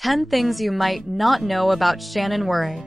10 Things You Might Not Know About Shannon Whirry,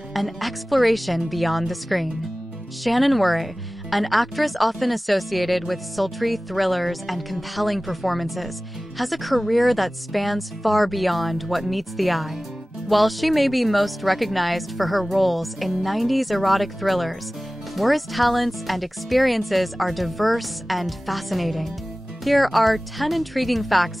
an exploration beyond the screen. Shannon Whirry, an actress often associated with sultry thrillers and compelling performances, has a career that spans far beyond what meets the eye. While she may be most recognized for her roles in 90s erotic thrillers, Whirry's talents and experiences are diverse and fascinating. Here are 10 intriguing facts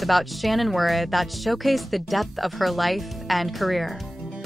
about Shannon Whirry that showcase the depth of her life and career.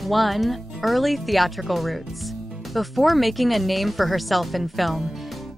1. Early theatrical roots. Before making a name for herself in film,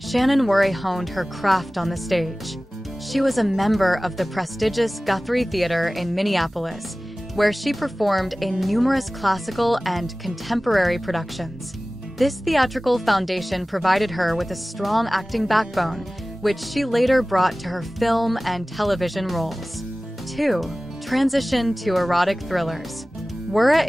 Shannon Whirry honed her craft on the stage. She was a member of the prestigious Guthrie Theater in Minneapolis, where she performed in numerous classical and contemporary productions. This theatrical foundation provided her with a strong acting backbone which she later brought to her film and television roles. 2. Transition to erotic thrillers. Whirry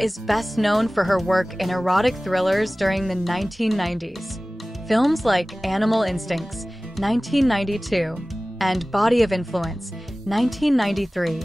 is best known for her work in erotic thrillers during the 1990s. Films like Animal Instincts, 1992, and Body of Influence, 1993,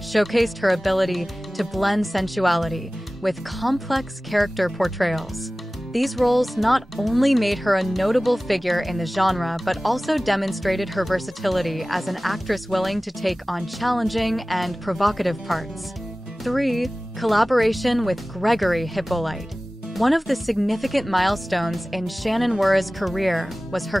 showcased her ability to blend sensuality with complex character portrayals. These roles not only made her a notable figure in the genre, but also demonstrated her versatility as an actress willing to take on challenging and provocative parts. 3. Collaboration with Gregory Hippolyte. One of the significant milestones in Shannon Whirry's career was her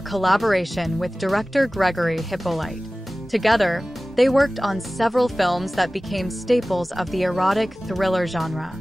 collaboration with director Gregory Hippolyte. Together, they worked on several films that became staples of the erotic thriller genre.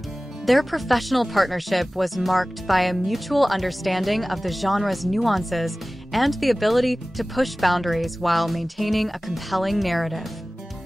Their professional partnership was marked by a mutual understanding of the genre's nuances and the ability to push boundaries while maintaining a compelling narrative.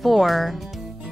4.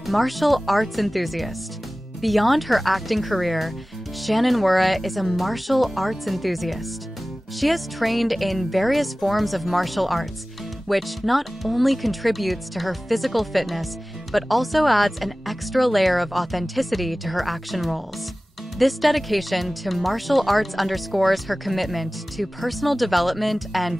Martial arts enthusiast. Beyond her acting career, Shannon Whirry is a martial arts enthusiast. She has trained in various forms of martial arts, which not only contributes to her physical fitness, but also adds an extra layer of authenticity to her action roles. This dedication to martial arts underscores her commitment to personal development and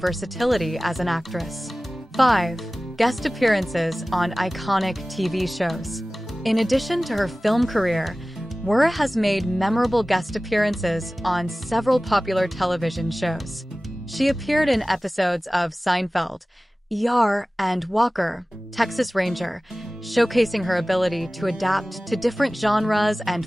versatility as an actress. 5. Guest appearances on iconic TV shows. In addition to her film career, Whirry has made memorable guest appearances on several popular television shows. She appeared in episodes of Seinfeld, ER, and Walker, Texas Ranger, showcasing her ability to adapt to different genres and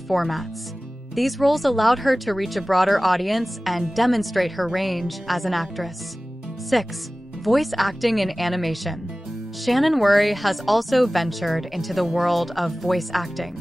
formats. These roles allowed her to reach a broader audience and demonstrate her range as an actress. 6. Voice acting in animation. Shannon Whirry has also ventured into the world of voice acting.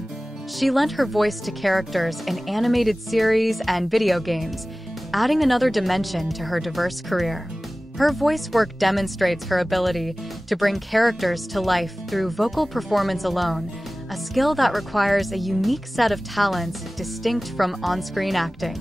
She lent her voice to characters in animated series and video games, adding another dimension to her diverse career. Her voice work demonstrates her ability to bring characters to life through vocal performance alone, a skill that requires a unique set of talents distinct from on screen acting.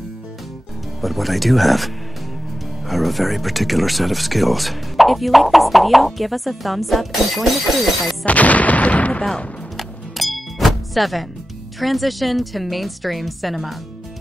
But what I do have are a very particular set of skills. If you like this video, give us a thumbs up and join the crew by subscribing and clicking the bell. 7. Transition to mainstream cinema.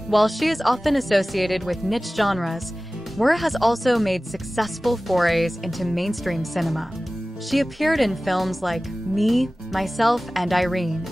While she is often associated with niche genres, Whirry has also made successful forays into mainstream cinema. She appeared in films like Me, Myself, and Irene,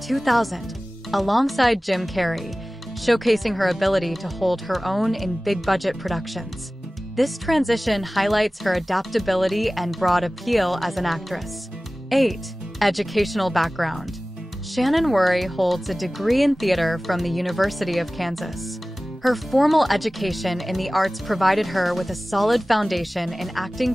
2000, alongside Jim Carrey, showcasing her ability to hold her own in big budget productions. This transition highlights her adaptability and broad appeal as an actress. 8. Educational background. Shannon Whirry holds a degree in theater from the University of Kansas. Her formal education in the arts provided her with a solid foundation in acting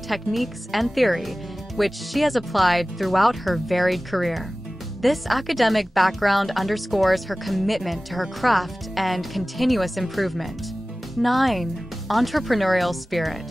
techniques and theory, which she has applied throughout her varied career. This academic background underscores her commitment to her craft and continuous improvement. 9. Entrepreneurial spirit.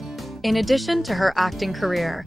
In addition to her acting career,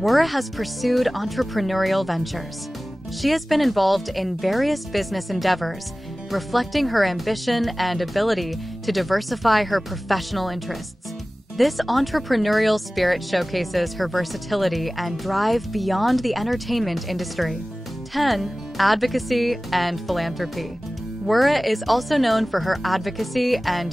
Whirry has pursued entrepreneurial ventures. She has been involved in various business endeavors, reflecting her ambition and ability to diversify her professional interests. This entrepreneurial spirit showcases her versatility and drive beyond the entertainment industry. 10. Advocacy and philanthropy. Whirry is also known for her advocacy and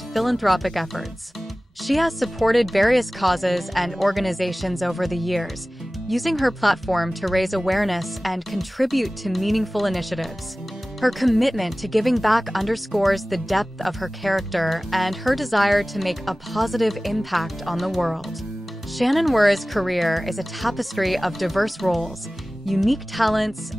philanthropic efforts. She has supported various causes and organizations over the years, using her platform to raise awareness and contribute to meaningful initiatives. Her commitment to giving back underscores the depth of her character and her desire to make a positive impact on the world. Shannon Whirry's career is a tapestry of diverse roles, unique talents,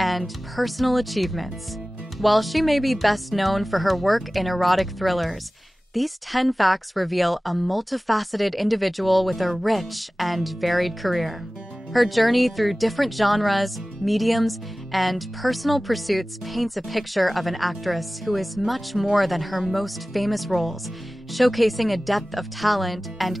and personal achievements. While she may be best known for her work in erotic thrillers, these 10 facts reveal a multifaceted individual with a rich and varied career. Her journey through different genres, mediums, and personal pursuits paints a picture of an actress who is much more than her most famous roles, showcasing a depth of talent and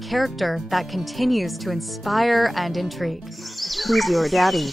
character that continues to inspire and intrigue. Who's your daddy?